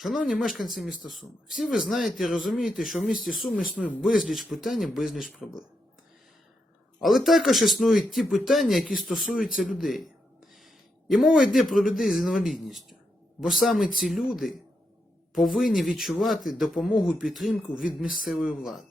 Шановні мешканці міста Суми, всі ви знаєте і розумієте, що в місті Суми існує безліч питань і безліч проблем. Але також існують ті питання, які стосуються людей. І мова йде про людей з інвалідністю. Бо саме ці люди повинні відчувати допомогу і підтримку від місцевої влади.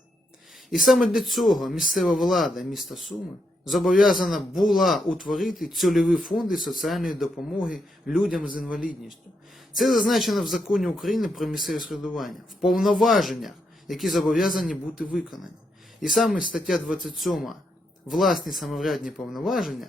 І саме для цього місцева влада міста Суми зобов'язана була утворити цільові фонди соціальної допомоги людям з інвалідністю. Це зазначено в законі України про місцеве середування, в повноваженнях, які зобов'язані бути виконані. І саме стаття 27 власні самоврядні повноваження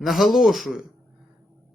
наголошує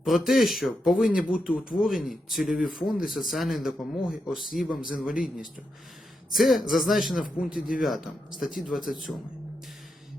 про те, що повинні бути утворені цільові фонди соціальної допомоги осібам з інвалідністю. Це зазначено в пункті 9 статті 27.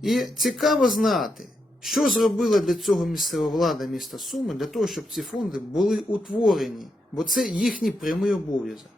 І цікаво знати, що зробила для цього місцева влада міста Суми для того, щоб ці фонди були утворені, бо це їхній прямий обов'язок.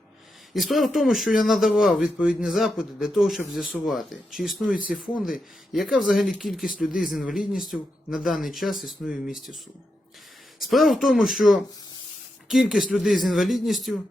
І справа в тому, що я надавав відповідні запити для того, щоб з'ясувати, чи існують ці фонди, і яка взагалі кількість людей з інвалідністю на даний час існує в місті Суми. Справа в тому, що кількість людей з інвалідністю,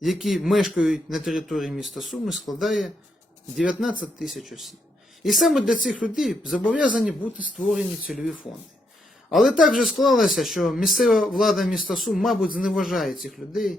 які мешкають на території міста Суми, складає 19 тисяч осіб. І саме для цих людей зобов'язані бути створені цільові фонди. Але так же склалося, що місцева влада міста Сум, мабуть, зневажає цих людей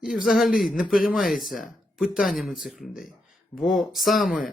і взагалі не переймається питаннями цих людей. Бо саме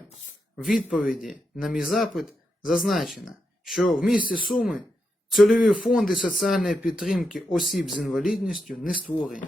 в відповіді на мій запит зазначено, що в місті Суми цільові фонди соціальної підтримки осіб з інвалідністю не створені.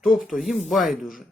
Тобто їм байдуже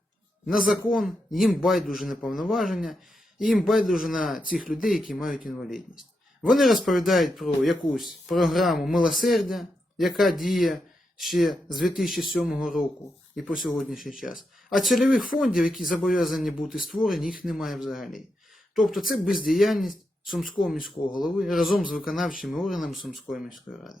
на закон, їм байдуже на повноваження, і їм байдуже на цих людей, які мають інвалідність. Вони розповідають про якусь програму милосердя, яка діє ще з 2007 року і по сьогоднішній час. А цільових фондів, які зобов'язані бути створені, їх немає взагалі. Тобто це бездіяльність Сумського міського голови разом з виконавчими органами Сумської міської ради.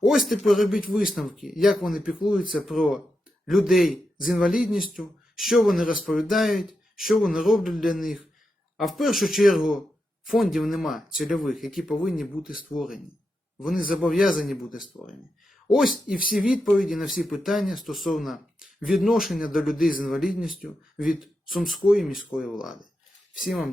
Ось тепер робіть висновки, як вони піклуються про людей з інвалідністю, що вони розповідають, що вони роблять для них. А в першу чергу фондів нема цільових, які повинні бути створені. Вони зобов'язані бути створені. Ось і всі відповіді на всі питання стосовно відношення до людей з інвалідністю від сумської міської влади. Всім вам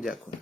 дякую.